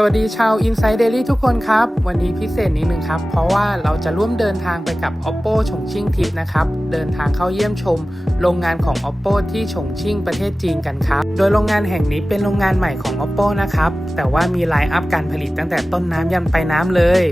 สวัสดีชาว Inside Daily ทุกคนครับ วันนี้พิเศษนิดนึงครับ เพราะว่าเราจะร่วมเดินทางไปกับ Oppo ชงชิ่งทิปนะครับ เดินทางเข้าเยี่ยมชม โรงงานของ Oppo ที่ชงชิ่งประเทศจีนกันครับ โดยโรงงานแห่งนี้เป็นโรงงานใหม่ของ Oppo นะครับ แต่ว่ามีไลน์อัพการผลิตตั้งแต่ต้นน้ำยันปลายน้ำเลย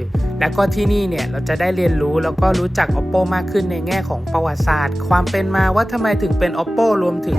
แล้วก็ที่นี่เนี่ยเราจะได้เรียนรู้แล้วก็รู้จัก Oppo มากขึ้นในแง่ของประวัติศาสตร์ ความเป็นมาว่าทำไมถึงเป็น Oppo รวมถึง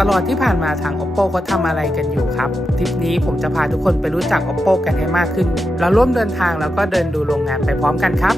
ตลอดที่ผ่านมาทาง Oppo เขาทำอะไรกันอยู่ครับทริปนี้ผมจะพาทุกคนไปรู้จัก Oppo กันให้มากขึ้น เราร่วมเดินทางแล้วก็เดินดูโรงงานไปพร้อมกันครับ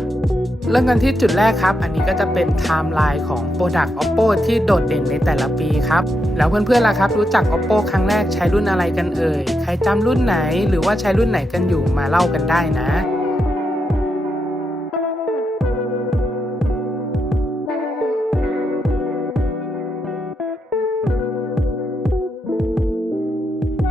เริ่มกันที่จุดแรกครับ อันนี้ก็จะเป็นไทม์ไลน์ของ Product Oppo ที่โดดเด่นในแต่ละปีครับ แล้วเพื่อนๆล่ะครับ รู้จัก Oppo ครั้งแรกใช้รุ่นอะไรกันเอ่ย ใครจำรุ่นไหน หรือว่าใช้รุ่นไหนกันอยู่มาเล่ากันได้นะ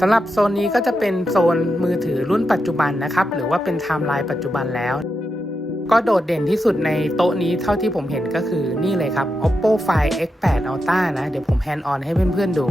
สำหรับโซนนี้ก็จะเป็นโซนมือถือรุ่นปัจจุบันนะครับ หรือว่าเป็นไทม์ไลน์ปัจจุบันแล้ว ก็โดดเด่นที่สุดในโต๊ะนี้เท่าที่ผมเห็นก็คือนี่เลยครับ Oppo Find X8 Ultra นะ เดี๋ยวผมแฮนด์ออนให้เพื่อนๆดู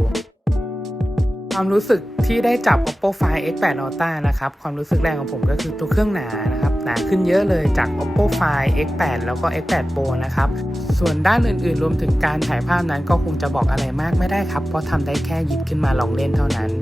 ความรู้สึกที่ได้จับ Oppo Find X8 Ultra นะครับ ความรู้สึกแรกของผมก็คือตัวเครื่องหนานะครับ หนาขึ้นเยอะเลยจาก Oppo Find X8 แล้วก็ X8 Pro นะครับ ส่วนด้านอื่นๆ รวมถึงการถ่ายภาพนั้นก็คงจะบอกอะไรมากไม่ได้ครับ เพราะทำได้แค่หยิบขึ้นมาลองเล่นเท่านั้น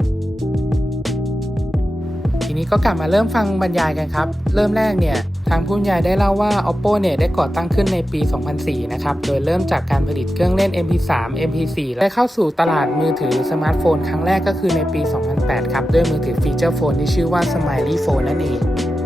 ทีนี้ก็กลับมาเริ่มฟังบรรยายกันครับ เริ่มแรกเนี่ยทางผู้บรรยายได้เล่าว่า Oppo เนี่ยได้ก่อตั้งขึ้นในปี 2004 นะครับ โดยเริ่มจากการผลิตเครื่องเล่น MP3 MP4 และเข้าสู่ตลาดมือถือสมาร์ทโฟนครั้งแรกก็คือในปี 2008 ครับ ด้วยมือถือฟีเจอร์โฟนที่ชื่อว่า Smiley Phone นั่นเอง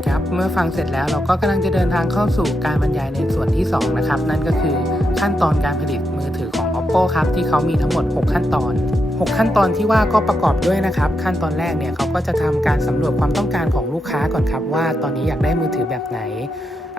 ครับ เมื่อฟังเสร็จแล้วเราก็กำลังจะเดินทางเข้าสู่การบรรยายในส่วนที่ 2 นะครับ นั่นก็คือขั้นตอนการผลิตมือถือของ Oppo ครับที่เขามีทั้งหมด 6 ขั้นตอน 6 ขั้นตอนที่ว่าก็ประกอบด้วยนะครับ ขั้นตอนแรกเนี่ยเขาก็จะทำการสำรวจความต้องการของลูกค้าก่อนครับ ว่าตอนนี้อยากได้มือถือแบบไหน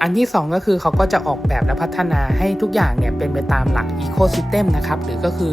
อันที่ 2 ก็คือเขาก็จะออกแบบและพัฒนาให้ทุกอย่างเนี่ยเป็นไปตามหลัก Ecosystem นะครับหรือก็คือ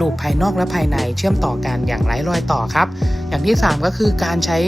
ลูปภายนอกและภายในเชื่อมต่อกันอย่างไร้รอยต่อครับ อย่างที่ 3 ก็คือการใช้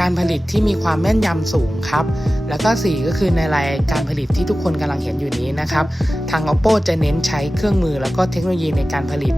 การผลิตที่มีความแม่นยำสูงครับ แล้วก็ 4 ก็คือในรายการผลิตที่ทุกคนกำลังเห็นอยู่นี้นะครับ ทาง Oppo จะเน้นใช้เครื่องมือแล้วก็เทคโนโลยีในการผลิต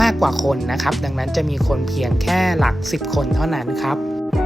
มากกว่าคนนะครับ ดังนั้นจะมีคนเพียงแค่หลัก 10 คนเท่านั้นครับ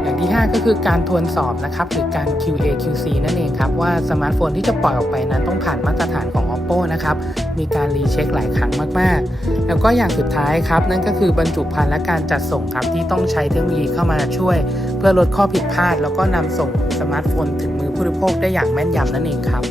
อย่างที่ 5 ก็คือการทวนสอบนะครับหรือการ QA QC นั่นเองครับ ว่าสมาร์ทโฟนที่จะปล่อยออกไปนั้นต้องผ่านมาตรฐานของ Oppo นะครับ มีการรีเช็คหลายครั้งมาก ๆ แล้วก็อย่างสุดท้ายครับ นั่นก็คือบรรจุภัณฑ์และการจัดส่งครับ ที่ต้องใช้เทคโนโลยีเข้ามาช่วย เพื่อลดข้อผิดพลาด แล้วก็นำส่งสมาร์ทโฟนถึงมือผู้บริโภคได้อย่างแม่นยำนั่นเองครับ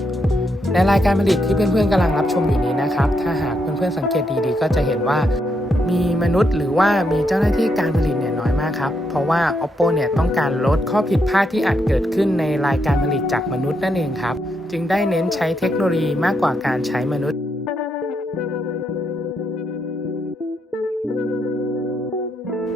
ในรายการผลิตที่เพื่อนๆกำลังรับชมอยู่นี้นะครับถ้าหากเพื่อนๆสังเกตดีๆ ก็จะเห็นว่า มีมนุษย์หรือว่ามีเจ้าหน้าที่การผลิตเนี่ยน้อยมากครับ เพราะว่า Oppo เนี่ยต้องการลดข้อผิดพลาดที่อาจเกิดขึ้นในรายการผลิตจากมนุษย์นั่นเองครับ จึงได้เน้นใช้เทคโนโลยีมากกว่าการใช้มนุษย์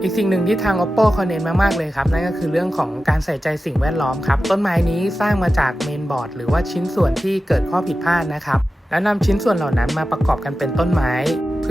อีกสิ่งหนึ่งที่ทาง Oppo เขาเน้นมากๆเลยครับ นั่นก็คือเรื่องของการใส่ใจสิ่งแวดล้อมครับ ต้นไม้นี้สร้างมาจากเมนบอร์ดหรือว่าชิ้นส่วนที่เกิดข้อผิดพลาดนะครับ แล้วนำชิ้นส่วนเหล่านั้นมาประกอบกันเป็นต้นไม้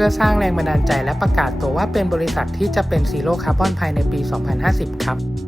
พื่อสร้างแรงบันดาลใจและประกาศตัวว่าเป็นบริษัทที่จะเป็นซีโร่คาร์บอนภายในปี 2050 ครับ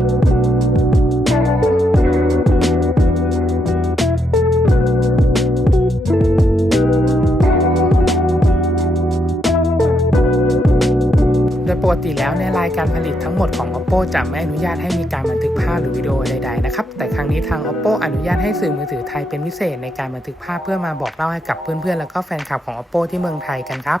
ปกติแล้วในรายการผลิตทั้งหมดของ Oppo จะไม่อนุญาตให้มีการบันทึกภาพหรือวิดีโอใดๆนะครับ แต่ครั้งนี้ทาง Oppo อนุญาตให้สื่อมือถือไทยเป็นพิเศษในการบันทึกภาพเพื่อมาบอกเล่าให้กับเพื่อนๆ แล้วก็แฟนคลับของ Oppo ที่เมืองไทยกันครับ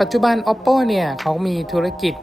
ปัจจุบัน Oppo เนี่ยเขามีธุรกิจ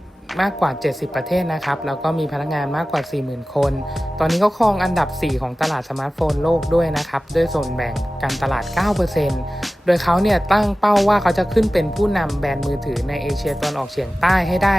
มากกว่า 70 ประเทศนะครับ แล้วก็มีพนักงานมากกว่า 40,000 คน ตอนนี้เขาครองอันดับ 4 ของตลาดสมาร์ทโฟนโลกด้วยนะครับ ด้วยส่วนแบ่งการตลาด 9%โดยเขาเนี่ยตั้งเป้าว่าเขาจะขึ้นเป็นผู้นำแบรนด์มือถือในเอเชียตะวันออกเฉียงใต้ให้ได้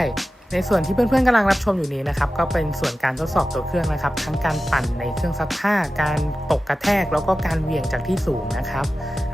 ในส่วนที่เพื่อนๆกำลังรับชมอยู่นี้นะครับก็เป็นส่วนการทดสอบตัวเครื่องนะครับ ทั้งการปั่นในเครื่องซักผ้า การตกกระแทก แล้วก็การเหวี่ยงจากที่สูงนะครับ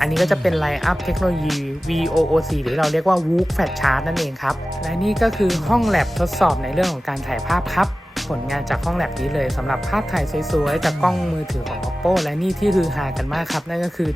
อันนี้ก็จะเป็นไลน์อัพเทคโนโลยี VOOC หรือเราเรียกว่า WOOC Fat Chart นั่นเองครับ และนี่ก็คือห้องแลบทดสอบในเรื่องของการถ่ายภาพครับ ผลงานจากห้องแลบนี้เลยสำหรับภาพถ่ายสวยๆ จากกล้องมือถือของ oppo และนี่ที่ฮือฮากันมากครับ นั่นก็คือ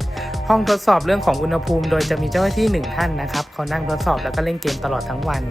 ห้องทดสอบเรื่องของอุณหภูมิ โดยจะมีเจ้าหน้าที่หนึ่งท่านนะครับเขานั่งทดสอบแล้วก็เล่นเกมตลอดทั้งวัน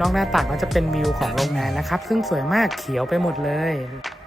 นอกหน้าต่างก็จะเป็นวิวของโรงงานนะครับ ซึ่งสวยมากเขียวไปหมดเลย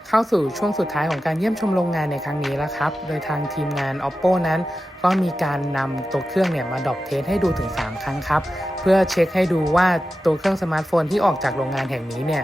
เข้าสู่ช่วงสุดท้ายของการเยี่ยมชมโรงงานในครั้งนี้แล้วครับ โดยทางทีมงาน oppo นั้น ก็มีการนำตัวเครื่องเนี่ยมาดอกเทสให้ดูถึง 3 ครั้งครับ เพื่อเช็คให้ดูว่าตัวเครื่องสมาร์ทโฟนที่ออกจากโรงงานแห่งนี้เนี่ย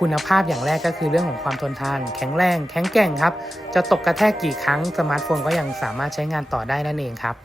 คุณภาพอย่างแรกก็คือเรื่องของความทนทาน แข็งแรง แข็งแกร่งครับ จะตกกระแทกกี่ครั้งสมาร์ทโฟนก็ยังสามารถใช้งานต่อได้นั่นเองครับ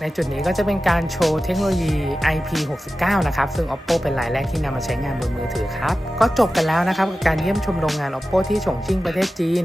ในจุดนี้ก็จะเป็นการโชว์เทคโนโลยี IP69 นะครับ ซึ่ง Oppo เป็นรายแรกที่นำมาใช้งานบนมือถือครับ ก็จบกันแล้วนะครับกับการเยี่ยมชมโรงงาน Oppo ที่ฉงชิ่งประเทศจีน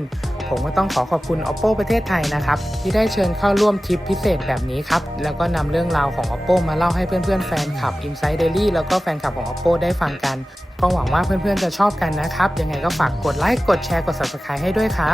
ผมก็ต้องขอขอบคุณ Oppo ประเทศไทยนะครับ ที่ได้เชิญเข้าร่วมทริปพิเศษแบบนี้ครับ แล้วก็นำเรื่องราวของ Oppo มาเล่าให้เพื่อนๆแฟนคลับ Inside Daily แล้วก็แฟนคลับของ Oppo ได้ฟังกันก็หวังว่าเพื่อนๆจะชอบกันนะครับยังไงก็ฝากกดไลค์กดแชร์กด Subscribe ให้ด้วยครับ